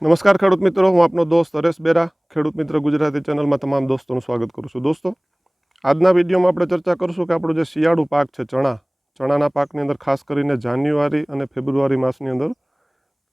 નમસ્કાર ખેડૂત મિત્રો, હું આપનો દોસ્ત હરેશ બેરા, ખેડૂત મિત્ર ગુજરાતી ચેનલમાં તમામ દોસ્તોનું સ્વાગત કરું છું. દોસ્તો, આજના વિડીયોમાં આપણે ચર્ચા કરીશું કે આપણો જે શિયાળુ પાક છે, ચણા, ચણાના પાકની અંદર ખાસ કરીને જાન્યુઆરી અને ફેબ્રુઆરી માસની અંદર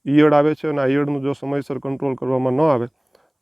ઈયળ આવે છે અને આ ઈયળનું જો સમયસર કંટ્રોલ કરવામાં ન આવે,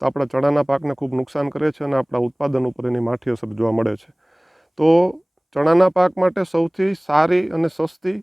તો આપણા ચણાના પાકને ખૂબ નુકસાન કરે છે અને આપણા ઉત્પાદન ઉપર એની માઠી અસર જોવા મળે છે. તો ચણાના પાક માટે સૌથી સારી અને સસ્તી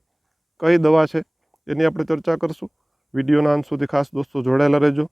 કઈ દવા છે, એની આપણે ચર્ચા કરશું. વિડીયોના અંત સુધી ખાસ દોસ્તો જોડાયેલા રહેજો.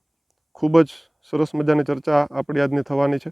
ખૂબ જ સરસ મજાની ચર્ચા આપણી આજની થવાની છે.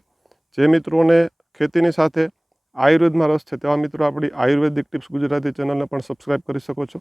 જે મિત્રોને ખેતીની સાથે આયુર્વેદમાં રસ છે તેવા મિત્રો આપણી આયુર્વેદિક ટિપ્સ ગુજરાતી ચેનલને પણ સબસ્ક્રાઇબ કરી શકો છો.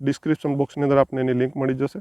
ડિસ્ક્રિપ્શન બોક્સની અંદર આપને એની લિંક મળી જશે.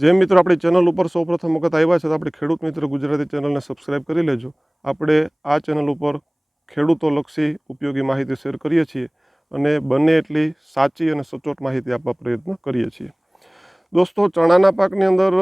જે મિત્રો આપણી ચેનલ ઉપર સૌપ્રથમ વખત આવ્યા છે તો આપણે ખેડૂત મિત્ર ગુજરાતી ચેનલને સબસ્ક્રાઇબ કરી લેજો. આપણે આ ચેનલ ઉપર ખેડૂતોલક્ષી ઉપયોગી માહિતી શેર કરીએ છીએ અને બને એટલી સાચી અને સચોટ માહિતી આપવા પ્રયત્ન કરીએ છીએ. દોસ્તો, ચણાના પાકની અંદર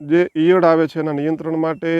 જે ઈયળ આવે છે એના નિયંત્રણ માટે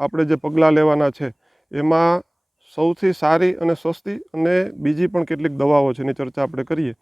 આપણે જે પગલાં લેવાના છે, એમાં સૌથી સારી અને સસ્તી અને બીજી પણ કેટલીક દવાઓ છે, એની ચર્ચા આપણે કરીએ.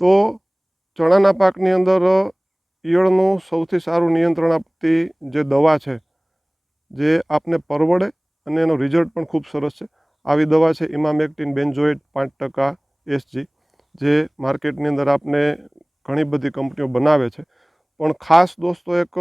તો ચણાના પાકની અંદર ઈયળનું સૌથી સારું નિયંત્રણ આપતી જે દવા છે, જે આપને પરવડે અને એનો રિઝલ્ટ પણ ખૂબ સરસ છે. આવી દવા છે ઇમામેક્ટિન બેન્ઝોઇડ પાંચ ટકા એસજી જે માર્કેટની અંદર આપને ઘણી બધી કંપનીઓ બનાવે છે. પણ ખાસ દોસ્તો એક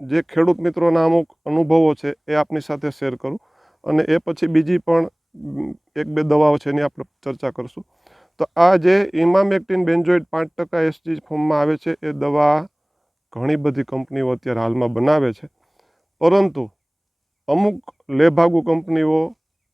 જે ખેડૂત મિત્રોના અમુક અનુભવો છે એ આપની સાથે શેર કરું. અને એ પછી બીજી પણ એક બે દવાઓ છે એની આપણે ચર્ચા કરશું. તો આ જે ઇમામેક્ટિન બેન્જોઇડ પાંચ ટકા એસજી ફોર્મમાં આવે છે, એ દવા ઘણી બધી કંપનીઓ અત્યારે હાલમાં બનાવે છે. પરંતુ અમુક લેભાગુ કંપનીઓ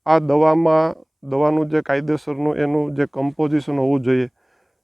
આ દવામાં, દવાનું જે કાયદેસરનું એનું જે કમ્પોઝિશન હોવું જોઈએ,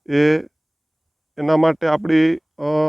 એ એના માટે આપણી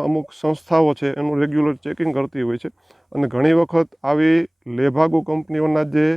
અમુક સંસ્થાઓ છે, એનું રેગ્યુલર ચેકિંગ કરતી હોય છે. અને ઘણી વખત આવી લેભાગુ કંપનીઓના જે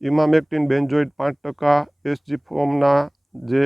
ઇમામેક્ટિન બેન્જોઇડ પાંચ ટકા, એસજી ફોર્મના જે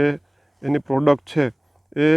એની પ્રોડક્ટ છે, એ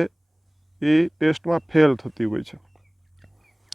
એ ટેસ્ટમાં ફેલ થતી હોય છે.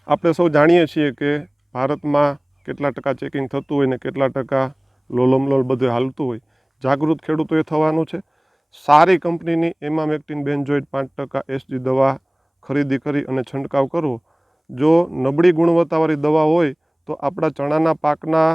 આપણે સૌ જાણીએ છીએ કે ભારતમાં કેટલા ટકા ચેકિંગ થતું હોય ને કેટલા ટકા લોલમલોલ બધું હાલતું હોય. જાગૃત ખેડૂતોએ થવાનું છે. સારી કંપનીની એમામેક્ટિન બેન્ઝોઇડ પાંચ ટકા એસજી દવા ખરીદી કરી અને છંટકાવ કરવો. જો નબળી ગુણવત્તાવાળી દવા હોય, તો આપણા ચણાના પાકના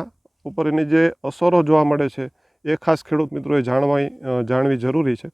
ઉપર એની જે અસરો જોવા મળે છે, એ ખાસ ખેડૂત મિત્રોએ જાણવા જાણવી જરૂરી છે.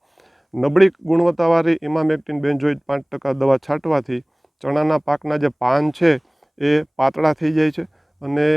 નબળી ગુણવત્તાવાળી ઇમામેક્ટિન બેન્જોઇડ પાંચ ટકા દવા છાંટવાથી ચણાના પાકના જે પાન છે, એ પાતળા થઈ જાય છે અને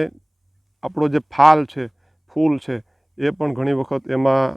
આપણો જે ફાલ છે, ફૂલ છે એ પણ ઘણી વખત એમાં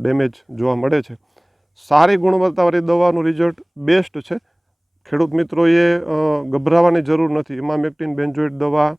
ડેમેજ જોવા મળે છે. સારી ગુણવત્તાવાળી દવાનું રિઝલ્ટ બેસ્ટ છે. ખેડૂત મિત્રોએ ગભરાવાની જરૂર નથી. એમાં મેક્ટિન બેન્જોઇડ દવા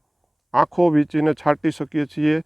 આંખો વીંચીને છાંટી શકીએ છીએ.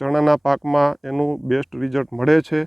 ચણાના પાકમાં એનું બેસ્ટ રિઝલ્ટ મળે છે.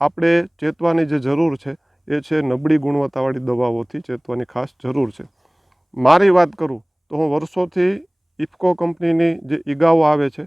આપણે ચેતવાની જે જરૂર છે, એ છે નબળી ગુણવત્તાવાળી દવાઓથી ચેતવાની ખાસ જરૂર છે. મારી વાત કરું તો હું વર્ષોથી ઇફકો કંપનીની જે ઈગાઓ આવે છે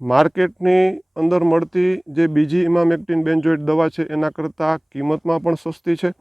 માર્કેટની અંદર મળતી જે બીજી ઇમામેક્ટિન બેન્જોઇડ દવા છે, એના કરતાં કિંમતમાં પણ સસ્તી છે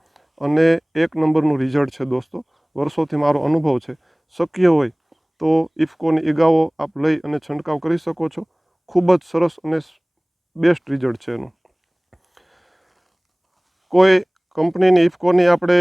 અને એક નંબરનું રિઝલ્ટ છે દોસ્તો. વર્ષોથી મારો અનુભવ છે. શક્ય હોય તો ઇફકોની ઈગાઓ આપ લઈ અને છંટકાવ કરી શકો છો. ખૂબ જ સરસ અને બેસ્ટ રિઝલ્ટ છે એનું. કોઈ કંપનીની ઇફકોની આપણે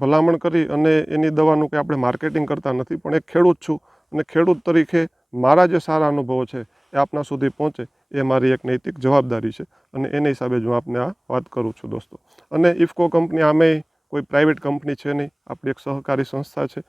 ભલામણ કરી અને એની દવાનું કે આપણે માર્કેટિંગ કરતા નથી, પણ એક ખેડૂત છું અને ખેડૂત તરીકે મારા જે સારા અનુભવો છે એ આપના સુધી પહોંચે, એ મારી એક નૈતિક જવાબદારી છે. અને એના હિસાબે જ હું આપને આ વાત કરું છું દોસ્તો. અને ઇફકો કંપની આમે કોઈ પ્રાઇવેટ કંપની છે નહીં. આપણી એક સહકારી સંસ્થા છે.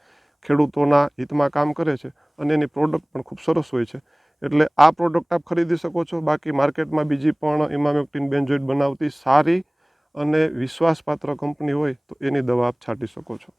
ખેડૂતોના હિતમાં કામ કરે છે અને એની પ્રોડક્ટ પણ ખૂબ સરસ હોય છે. એટલે આ પ્રોડક્ટ આપ ખરીદી શકો છો. બાકી માર્કેટમાં બીજી પણ ઇમામેક્ટિન બેન્ઝોઇડ બનાવતી સારી અને વિશ્વાસપાત્ર કંપની હોય તો એની દવા આપ છાંટી શકો છો.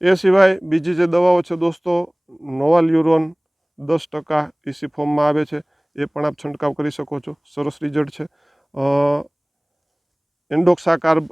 એ સિવાય બીજી જે દવાઓ છે દોસ્તો, નોવાલ્યુરોન દસ ટકા ઇસી ફોર્મમાં આવે છે. એ પણ આપ છંટકાવ કરી શકો છો. સરસ રિઝલ્ટ છે. એન્ડોક્સાકાર્બ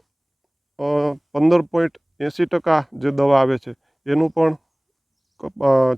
પંદર પોઈન્ટ એંસી ટકા જે દવા આવે છે એનું પણ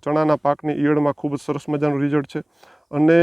ચણાના પાકની ઈયળમાં ખૂબ જ સરસ મજાનું રિઝલ્ટ છે. અને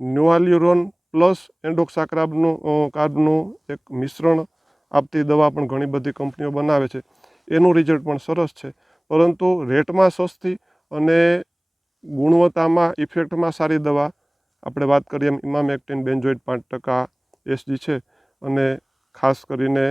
ન્યુઆલ્યુરોન પ્લસ એન્ડોક્સાક્રાબનું અ, કાર્બનું એક મિશ્રણ આપતી દવા પણ ઘણી બધી કંપનીઓ બનાવે છે. એનું રિઝલ્ટ પણ સરસ છે. પરંતુ રેટમાં સસ્તી અને ગુણવત્તામાં ઇફેક્ટમાં સારી દવા આપણે વાત કરીએ એમ ઇમામેક્ટિન બેન્ઝોઇડ પાંચ ટકા એસજી છે અને ખાસ કરીને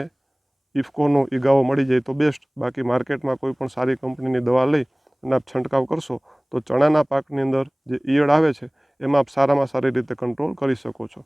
ઇફકોનો ઈગાવો મળી જાય તો બેસ્ટ બાકી માર્કેટમાં કોઈ પણ સારી કંપનીની દવા લઈ અને આપ છંટકાવ કરશો તો ચણાના પાકની અંદર જે ઈયળ આવે છે એમાં આપ સારામાં સારી રીતે કંટ્રોલ કરી શકો છો.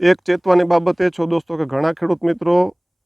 એક ચેતવાની બાબત એ છો દોસ્તો કે ઘણા ખેડૂત મિત્રો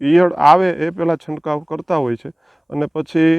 ઈયળ આવે એ પહેલાં છંટકાવ કરતા હોય છે અને પછી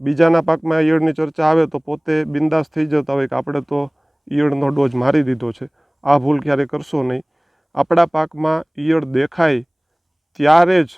બીજાના પાકમાં ઈયળની ચર્ચા આવે તો પોતે બિંદાસ થઈ જતા હોય કે આપણે તો ઈયળનો ડોઝ મારી દીધો છે. આ ભૂલ ક્યારેય કરશો નહીં? આપણા પાકમાં ઈયળ દેખાય ત્યારે જ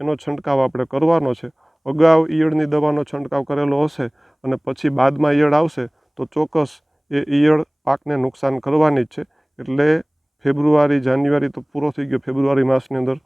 એનો છંટકાવ આપણે કરવાનો છે. અગાઉ ઈયળની દવાનો છંટકાવ કરેલો હશે અને પછી બાદમાં ઈયળ આવશે, તો ચોક્કસ એ ઈયળ પાકને નુકસાન કરવાની જ છે. એટલે ફેબ્રુઆરી, જાન્યુઆરી તો પૂરો થઈ ગયો. ફેબ્રુઆરી માસની અંદર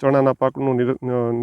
ચણાના પાકનું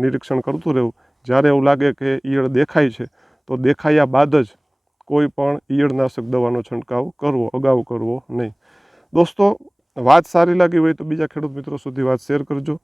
નિરીક્ષણ કરતું રહેવું. જ્યારે એવું લાગે કે ઈયળ દેખાય છે, તો દેખાયા બાદ જ કોઈ પણ ઈયળનાશક દવાનો છંટકાવ કરવો, અગાઉ કરવો નહીં. દોસ્તો, વાત સારી લાગી હોય તો બીજા ખેડૂત મિત્રો સુધી વાત શેર કરજો,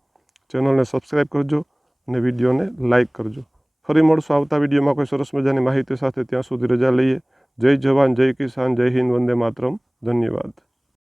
ચેનલને સબસ્ક્રાઈબ કરજો અને વિડીયોને લાઈક કરજો. ફરી મળશું આવતા વિડીયોમાં કોઈ સરસ મજાની માહિતી સાથે ત્યાં સુધી રજા લઈએ. જય જવાન, જય કિસાન, જય હિન્દ, વંદે માતરમ. ધન્યવાદ.